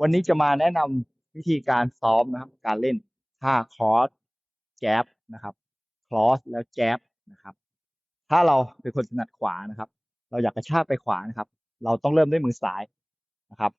วันนี้จะมาแนะนำวิธีการซ้อมนะครับ การเล่นท่าคอร์สแจ๊บนะครับคลอสแล้วแจ๊บนะครับ ถ้าเราเป็นคนถนัดขวานะครับ เราอยากกระชากไปขวานะครับ เราต้องเริ่มด้วยมือซ้ายนะครับ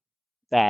แต่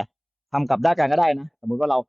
ทำกลับด้านกันก็ได้นะสมมุติว่าเรา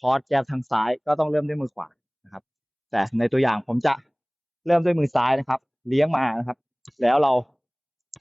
คอร์สแจ๊บทางซ้ายก็ต้องเริ่มด้วยมือขวานะครับ แต่ในตัวอย่างผมจะเริ่มด้วยมือซ้ายนะครับ เลี้ยงมานะครับ แล้วเรา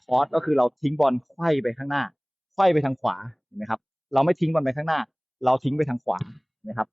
คอร์สก็คือเราทิ้งบอลไขว้ไปข้างหน้าไขว้ไปทางขวาเห็นไหมครับ เราไม่ทิ้งบอลไปข้างหน้า เราทิ้งไปทางขวานะครับ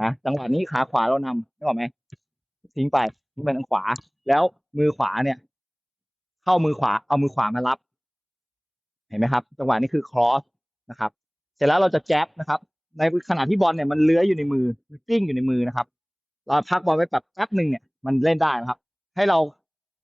นะจังหวะนี้ขาขวาเรานำนึกออกไหมทิ้งไปทิ้งไปทางขวา แล้วมือขวาเนี่ย เข้ามือขวาเอามือขวามารับ เห็นไหมครับ จังหวะนี้คือครอสนะครับ เสร็จแล้วเราจะแจ๊บนะครับ ในขณะที่บอลเนี่ยมันเลื้อยอยู่ในมือมันกลิ้งอยู่ในมือนะครับ เราพักบอลไว้แบบแป๊บหนึ่งเนี่ยมันเล่นได้นะครับ ให้เรา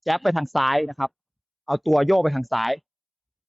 แจ๊บไปทางซ้ายนะครับ เอาตัวโยกไปทางซ้าย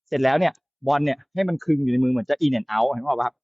เสร็จแล้วเนี่ย บอลเนี่ยให้มันคึงอยู่ในมือเหมือนจะอินแอนเอาเห็นไหมครับ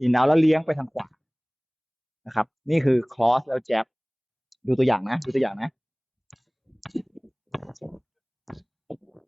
อินเอาแล้วเลี้ยงไปทางขวานะครับ นี่คือครอสแล้วแจ๊บดูตัวอย่างนะ ดูตัวอย่างนะ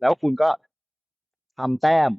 แล้วคุณก็ทำแต้ม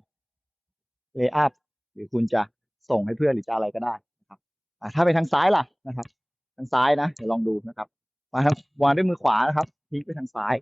เลย์อัพหรือคุณจะส่งให้เพื่อนหรือจะอะไรก็ได้นะครับถ้าไปทางซ้ายล่ะนะครับ ทางซ้ายนะเดี๋ยวลองดูนะครับมาทางวางด้วยมือขวานะครับทิ้งไปทางซ้าย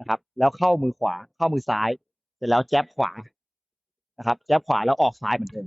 นะครับ แล้วเข้ามือขวาเข้ามือซ้าย เสร็จแล้วแจ๊บขวา นะครับแจ๊บขวาแล้วออกซ้ายเหมือนเดิม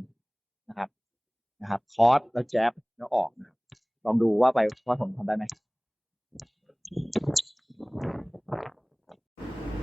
นะครับนะครับ คอร์สแล้วแจ๊บแล้วออกนะครับลองดูว่าไปว่าผมทำได้ไหม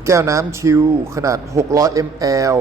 แก้วน้ำชิลขนาด 600 ml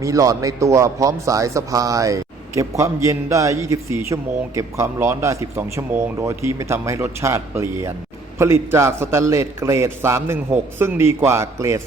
มีหลอดในตัวพร้อมสายสะพาย เก็บความเย็นได้ 24 ชั่วโมง เก็บความร้อนได้ 12 ชั่วโมง โดยที่ไม่ทำให้รสชาติเปลี่ยน ผลิตจากสแตนเลสเกรด 316 ซึ่งดีกว่าเกรด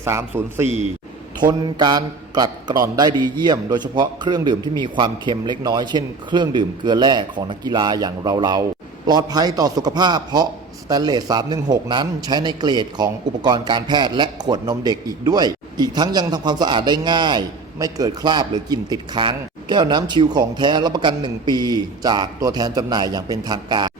304 ทนการกลัดกร่อนได้ดีเยี่ยม โดยเฉพาะเครื่องดื่มที่มีความเค็มเล็กน้อย เช่นเครื่องดื่มเกลือแร่ของนักกีฬาอย่างเราๆ ปลอดภัยต่อสุขภาพเพราะสแตนเลส 316 นั้นใช้ในเกรดของอุปกรณ์การแพทย์และขวดนมเด็กอีกด้วย อีกทั้งยังทำความสะอาดได้ง่าย ไม่เกิดคราบหรือกลิ่นติดค้าง แก้วน้ำชิลของแท้รับประกัน 1 ปี จากตัวแทนจำหน่ายอย่างเป็นทางการ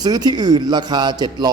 ซื้อที่อื่นราคา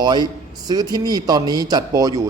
700 ซื้อที่นี่ตอนนี้จัดโปรอยู่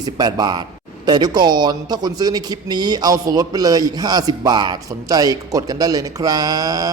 348 บาท แต่เดี๋ยวก่อนถ้าคนซื้อในคลิปนี้เอาส่วนลดไปเลยอีก 50 บาท สนใจก็กดกันได้เลยนะครั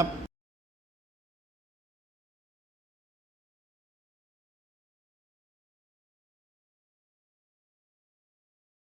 บ